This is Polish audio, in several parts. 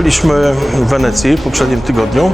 Byliśmy w Wenecji w poprzednim tygodniu.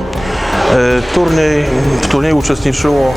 E, Turniej, w turnieju uczestniczyło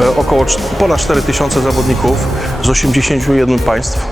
e, około ponad 4000 zawodników z 81 państw.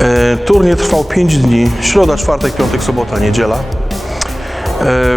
E, Turniej trwał 5 dni, środa, czwartek, piątek, sobota, niedziela.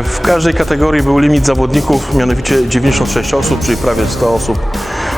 W każdej kategorii był limit zawodników, mianowicie 96 osób, czyli prawie 100 osób.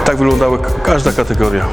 Tak wyglądała każda kategoria.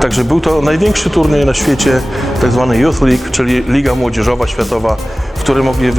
Także był to największy turniej na świecie, tak zwany Youth League, czyli Liga Młodzieżowa Światowa, której mogli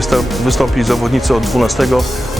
wystąpić zawodnicy od 12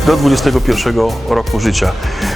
do 21 roku życia.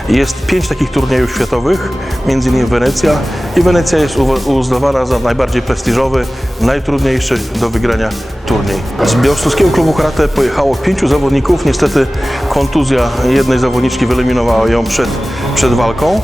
Jest pięć takich turniejów światowych, innymi Wenecja i Wenecja jest uznawana za najbardziej prestiżowy, najtrudniejszy do wygrania turniej. Z Białostockiego Klubu Karate pojechało pięciu zawodników, niestety kontuzja jednej zawodniczki wyeliminowała ją przed, przed walką.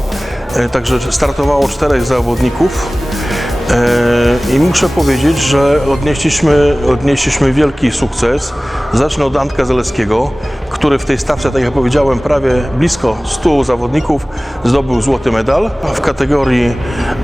E, Także startowało czterech zawodników i muszę powiedzieć, że odnieśliśmy, odnieśliśmy wielki sukces. Zacznę od Antka Zaleskiego, który w tej stawce, tak jak powiedziałem, prawie blisko 100 zawodników zdobył złoty medal. W kategorii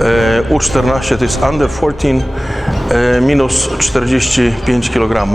e, U14 to jest under 14 e, minus 45 kg.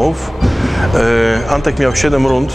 E, Antek miał 7 rund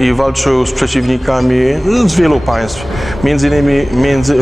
i- i walczył z przeciwnikami z wielu państw. Między innymi, między,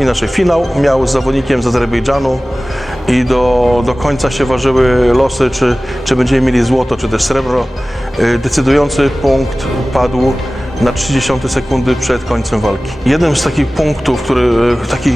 inaczej, finał miał z zawodnikiem z Azerbejdżanu i do, do końca się ważyły losy, czy, czy będziemy mieli złoto, czy też srebro. Y, Decydujący punkt padł na 30 sekundy przed końcem walki. Jeden z takich punktów, który, taki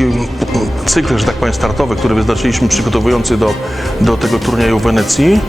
cykl, że tak powiem, startowy, który wyznaczyliśmy przygotowujący do, do tego turnieju w Wenecji,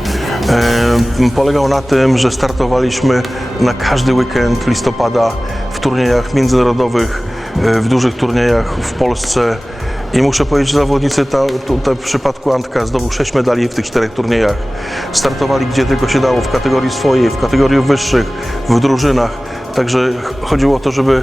e, polegał na tym, że startowaliśmy na każdy weekend listopada w turniejach międzynarodowych, e, w dużych turniejach w Polsce. I muszę powiedzieć, że zawodnicy ta, tutaj w przypadku Antka zdobył 6 medali w tych czterech turniejach. Startowali gdzie tylko się dało, w kategorii swojej, w kategorii wyższych, w drużynach. Także ch- chodziło o to, żeby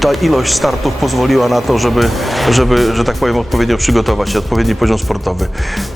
ta ilość startów pozwoliła na to, żeby, żeby, że tak powiem, odpowiednio przygotować się, odpowiedni poziom sportowy.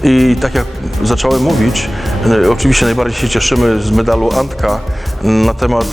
I tak jak zacząłem mówić, e, oczywiście najbardziej się cieszymy z medalu Antka na temat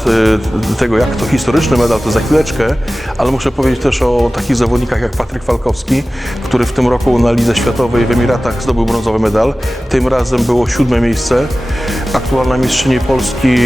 e, tego, jak to historyczny medal, to za chwileczkę, ale muszę powiedzieć też o takich zawodnikach jak Patryk Falkowski, który w tym roku na Lidze Światowej w Emiratach zdobył brązowy medal. Tym razem było siódme miejsce. Aktualna mistrzyni Polski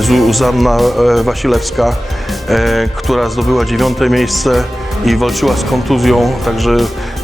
Zuzanna e, Wasilewska, która zdobyła dziewiąte miejsce i walczyła z kontuzją, także,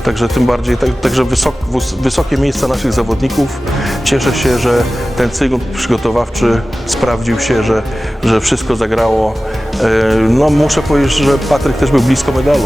także tym bardziej, tak, także wysok, wys- wysokie miejsca naszych zawodników. Cieszę się, że ten cykl przygotowawczy sprawdził się, że, że wszystko zagrało. E, No muszę powiedzieć, że Patryk też był blisko medalu.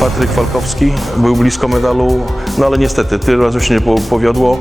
Patryk Falkowski był blisko medalu, no ale niestety tyle razy się nie po- powiodło.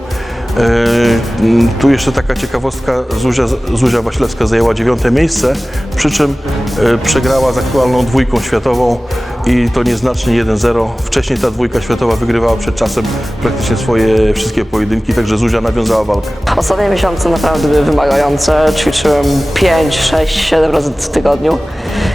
E, Tu jeszcze taka ciekawostka, Zuzia, Zuzia Waślewska zajęła dziewiąte miejsce, przy czym e, przegrała z aktualną dwójką światową i to nieznacznie 1-0. Wcześniej ta dwójka światowa wygrywała przed czasem praktycznie swoje wszystkie pojedynki, także Zuzia nawiązała walkę. Ostatnie miesiące naprawdę były wymagające. Ćwiczyłem 5, 6, 7 razy w tygodniu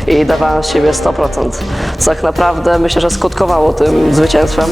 i dawałem z siebie 100%. Co tak naprawdę myślę, że skutkowało tym zwycięstwem.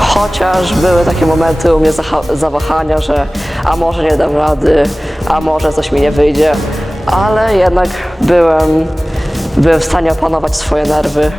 Chociaż były takie momenty u mnie zawahania, że a może nie dam rady, a może coś mi nie wyjdzie, ale jednak byłem, byłem w stanie opanować swoje nerwy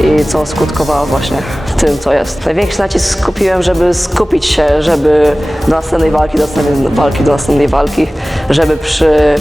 i co skutkowało właśnie tym, co jest. Największy nacisk skupiłem, żeby skupić się, żeby do następnej walki, do następnej walki, do następnej walki, żeby przy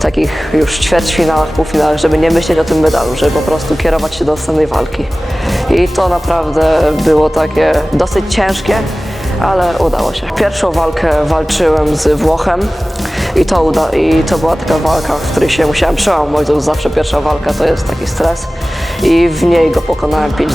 takich już ćwierćfinałach, półfinałach, żeby nie myśleć o tym medalu, żeby po prostu kierować się do następnej walki. I to naprawdę było takie dosyć ciężkie, ale udało się. Pierwszą walkę walczyłem z Włochem i to, uda, i to była taka walka, w której się musiałem przełamać, to zawsze pierwsza walka to jest taki stres i w niej go pokonałem 5-2.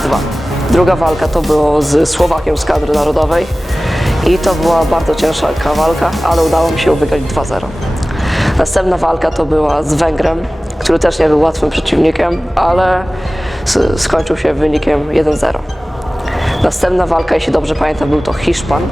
Druga walka to było z Słowakiem z kadry narodowej i to była bardzo ciężka walka, ale udało mi się wygrać 2-0. Następna walka to była z Węgrem, który też nie był łatwym przeciwnikiem, ale skończył się wynikiem 1-0. Następna walka, jeśli dobrze pamiętam, był to Hiszpan,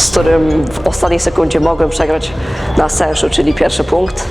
z którym w ostatniej sekundzie mogłem przegrać na senszu, czyli pierwszy punkt,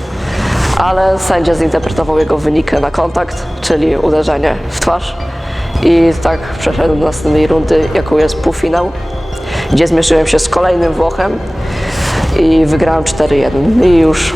ale sędzia zinterpretował jego wynik na kontakt, czyli uderzenie w twarz. I tak przeszedłem do następnej rundy, jaką jest półfinał, gdzie zmierzyłem się z kolejnym Włochem i wygrałem 4-1. I już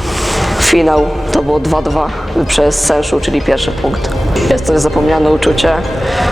finał to było 2-2 przez Senshu, czyli pierwszy punkt. Jest to niezapomniane uczucie,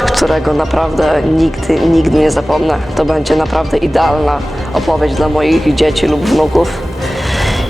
którego naprawdę nigdy, nigdy nie zapomnę. To będzie naprawdę idealna opowieść dla moich dzieci lub wnuków.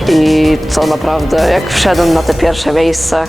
i co naprawdę, jak wszedłem na te pierwsze miejsce,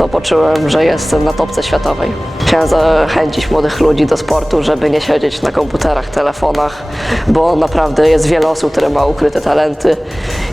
to poczułem, że jestem na topce światowej. Chciałem zachęcić młodych ludzi do sportu, żeby nie siedzieć na komputerach, telefonach, bo naprawdę jest wiele osób, które ma ukryte talenty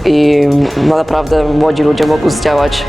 i naprawdę młodzi ludzie mogą zdziałać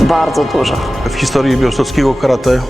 bardzo dużo. W historii białostockiego karate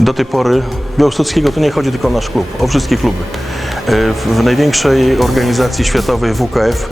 do tej pory, białostockiego to nie chodzi tylko o nasz klub, o wszystkie kluby. E, W, największej organizacji światowej WKF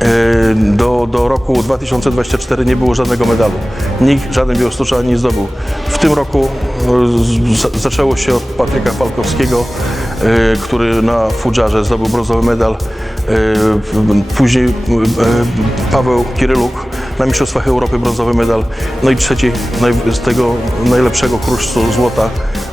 e, do, do roku 2024 nie było żadnego medalu. Nikt, żaden białostoczanin nie zdobył. W tym roku e, zaczęło się od Patryka Falkowskiego, który na Fudżarze zdobył brązowy medal. Później Paweł Kiryluk na Mistrzostwach Europy brązowy medal. No i trzeci z tego najlepszego kruszcu złota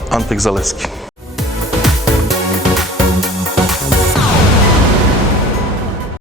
Antek Zaleski.